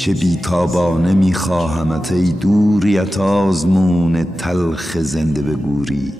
چه بیتابانه میخواهمت ای دوریت آزمون تلخ زنده به گوری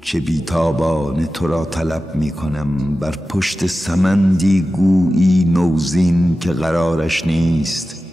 چه بیتابانه تو را طلب می‌کنم بر پشت سمندی گویی نوزین که قرارش نیست.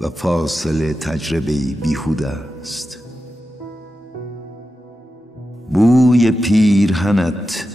و فاصله تجربه بیهوده است. بوی پیرهنت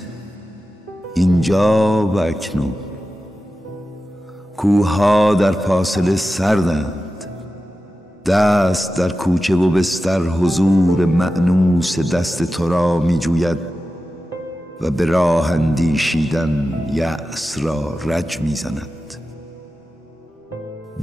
اینجا و اکنون. کوها در فاصله سردند. دست در کوچه و بستر حضور معنوس دست تو را می جوید و به راه اندیشیدن یأس را رج می زند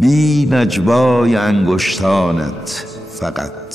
بی نجوای انگشتانت فقط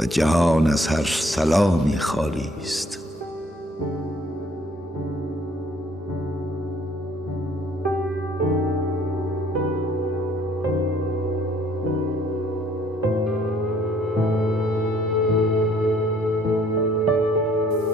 و جهان از هر سلامی خالی است.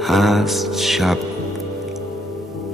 هست شب.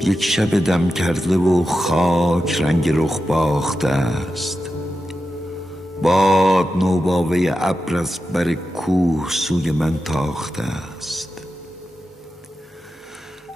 یک شب دم کرده و خاک رنگ رخ باخته است. باد نوباوه ابر از بر کوه سوی من تاخته است.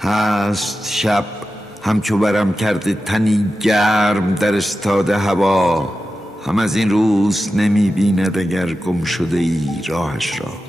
هست شب همچو برم کرده تنی گرم در استاده هوا. هم از این روز نمی بیند اگر گم شده ای راهش را.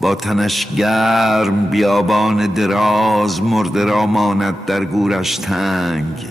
با تنش گرم بیابان دراز مرده را ماند در گورش تنگ.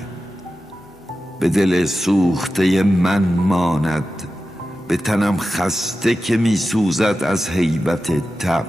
به دل سوخته من ماند به تنم خسته که می سوزد از حیبت تب.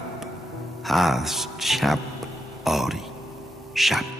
هست شب آری شب.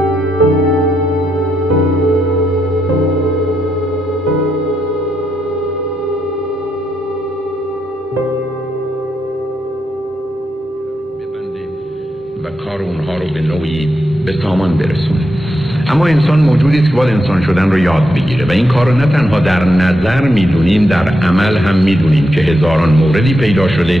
اما انسان موجودی است که باید انسان شدن رو یاد بگیره و این کار رو نه تنها در نظر می‌دونیم در عمل هم می‌دونیم که هزاران موردی پیدا شده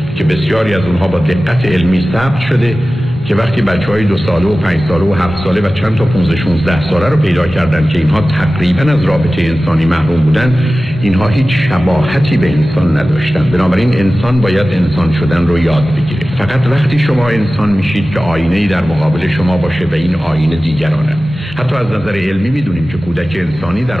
که بسیاری از اونها با دقت علمی ثبت شده که وقتی بچه های دو ساله و پنج ساله و هفت ساله و چند تا 15 16 ساله رو پیدا کردن که اینها تقریبا از رابطه انسانی محروم بودن اینها هیچ شباهتی به انسان نداشتن. بنابراین انسان باید انسان شدن رو یاد بگیره. فقط وقتی شما انسان میشید که آینه ای در مقابل شما باشه و این آینه دیگرانه. حتی از نظر علمی می‌دونیم که کودک انسانی در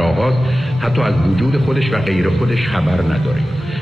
آغاز حتی از وجود خودش و غیر خودش خبر نداره.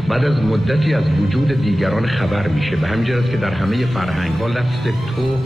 بعد از مدتی از وجود دیگران خبر میشه به همین که در همه فرهنگ ها لفظ تو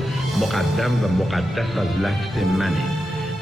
مقدم و مقدس از لفظ منه.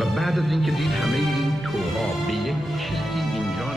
و بعد از اینکه دید همه این توها به یک چیزی اینجا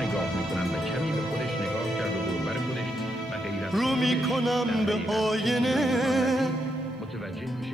رو می‌کنم به آینه.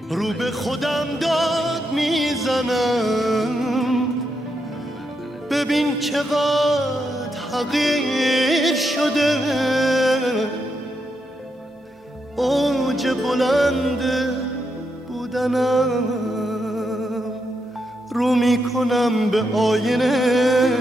رو به خودم داد می‌زنم. ببین چقدر حقیر شده. اوج بلند بودنم. رو می‌کنم به آینه.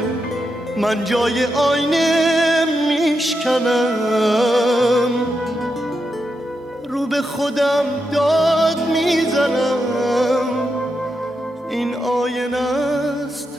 من جای آینه میشکنم. رو به خودم داد می‌زنم. این آینه است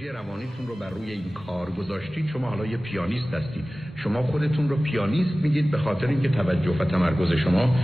انرژی روانیتون رو بر روی این کار گذاشتید. شما حالا یه پیانیست هستید. شما خودتون رو پیانیست میگید به خاطر اینکه توجه و تمرکز شما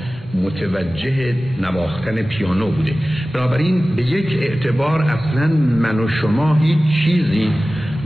متوجه نواختن پیانو بوده. بنابراین به یک اعتبار اصلا من و شما هیچ چیزی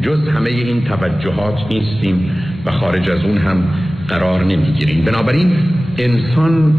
جز همه این توجهات نیستیم و خارج از اون هم قرار نمی‌گیریم. بنابراین انسان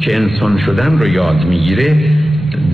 که انسان شدن رو یاد می‌گیره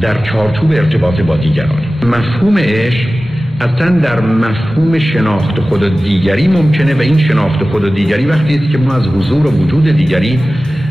در چارچوب ارتباط با دیگران. مفهوم عشق اصلا در مفهوم شناخت خود دیگری ممکنه و این شناخت خود دیگری وقتی است که ما از حضور و وجود دیگری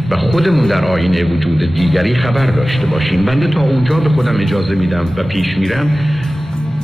و خودمون در آینه وجود دیگری خبر داشته باشیم. بنده تا اونجا به خودم اجازه میدم و پیش میرم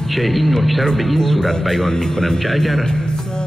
که این نکته رو به این صورت بیان می‌کنم که اگر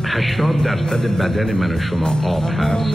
80 درصد بدن من و شما آب هست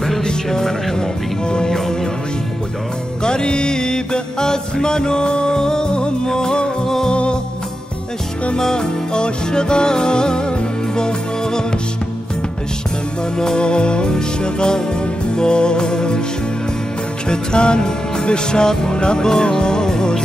وقتی که من و شما به این دنیا میایم خدا قریب از من و عشق من عاشقم باش. عشق من عاشقم باش. که تن به شب نبازم.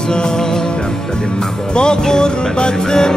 با غربت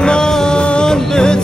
من به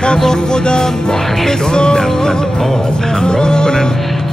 تا با خودم با 80 درصد آب همراه کنن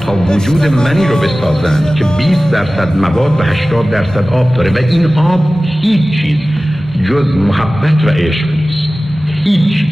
تا وجود منی رو بسازند که 20 درصد مواد و 80 درصد آب داره. و این آب هیچ چیز. جز محبت و عشق نیست. هیچ.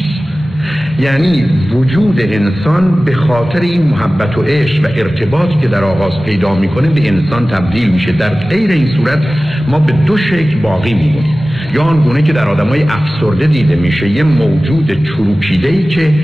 یعنی وجود انسان به خاطر این محبت و عشق و ارتباطی که در آغاز پیدا می‌کنه به انسان تبدیل میشه. در غیر این صورت ما به دو شکل باقی میمونیم. یا آنگونه که در آدمای افسرده دیده میشه یه موجود چروکیده ای که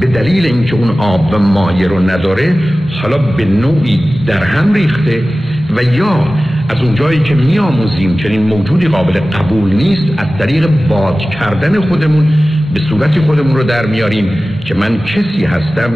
به دلیل اینکه اون آب و مایه رو نداره حالا به نوعی در هم ریخته و یا از اونجایی که میآموزیم چنین موجودی قابل قبول نیست از طریق باد کردن خودمون به صورت خودمون رو در میاریم که من کسی هستم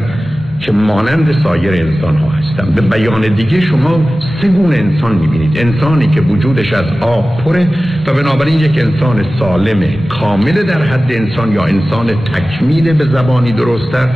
که مانند سایر انسان ها هستم. به بیان دیگه شما سه گونه انسان می‌بینید. انسانی که وجودش از آب پره و بنابراین یک انسان سالم کامل در حد انسان یا انسان تکمیل به زبانی درستتر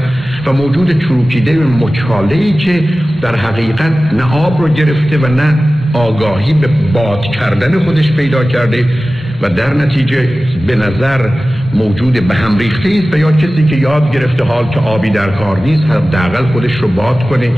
و موجود چروکیده مچاله ای که در حقیقت نه آب رو گرفته و نه آگاهی به باد کردن خودش پیدا کرده و در نتیجه به نظر موجود به هم ریخته است و یا کسی که یاد گرفته حال که آبی در کار نیست حداقل خودش رو باد کنه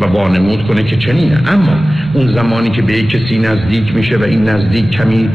و وانمود کنه که چنینه. اما اون زمانی که به یک کسی نزدیک میشه و این نزدیک کمی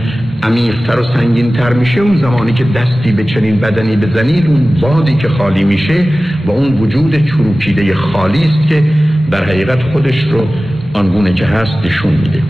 عمیقتر و سنگینتر میشه اون زمانی که دستی به چنین بدنی بزنید اون بادی که خالی میشه و اون وجود چروکیده خالی است که در حقیقت خودش رو آنگونه که هست نشون میده.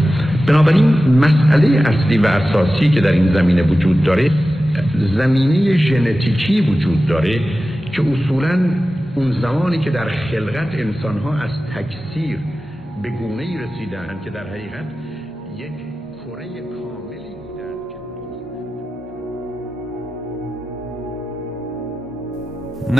بنابراین مسئله اصلی و اساسی که در این زمینه وجود داره زمینه ژنتیکی وجود داره که اصولا اون زمانی که در خلقت انسان ها از تکثیر به گونه ای رسیدن که در حقیقت یک کره کاملی بودن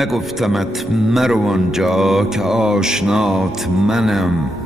نگفتمت مرو آنجا که آشنات منم.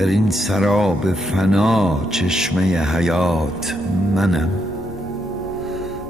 در این سراب فنا چشمه حیات منم.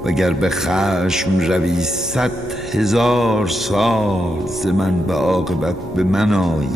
وگر به خشم روی صد هزار سال ز من به عاقبت به من آیی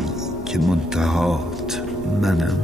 که منتهات منم.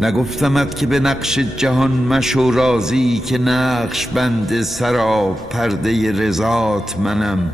نگفتمت که به نقش جهان مشو رازی که نقش بند سرا پرده رضات منم.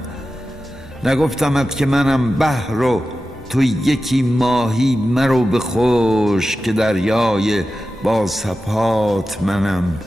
نگفتمت که منم بحر و تو یکی ماهی مرو به خوش که دریای با سپات منم.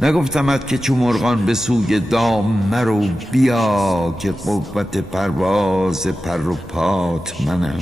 نگفتمت که چو مرغان به سوی دام مرو بیا که قوت پرواز پر و پات منم.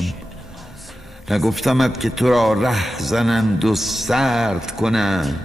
نگفتمت که تو را ره زنند و سرد کنند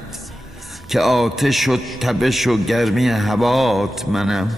که آتش و تبش و گرمی هوات منم.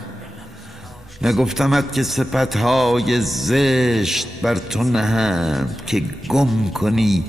نگفتمت که سپتهای زشت بر تو نهند که گم کنی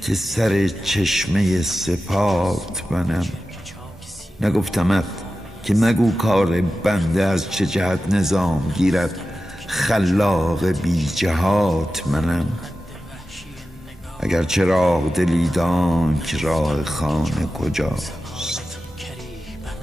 که سر چشمه سپات منم نگفتمت که مگو کار بنده از چه جهت نظام گیرد خلاق بی جهات منم. اگر چراغ دلی که راه خانه کجاست؟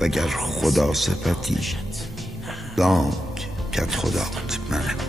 وگر خدا سپتی دانک کت خدات منم نگفتمت نرو که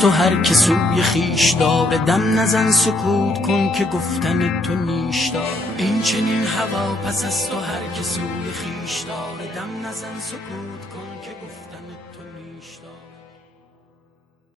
تو هر که سوی خیش داره دم نزن سکوت کن که گفتن تو نیش دار این چنین هوا پس از تو هر که سوی خیش داره دم نزن سکوت کن که گفتن تو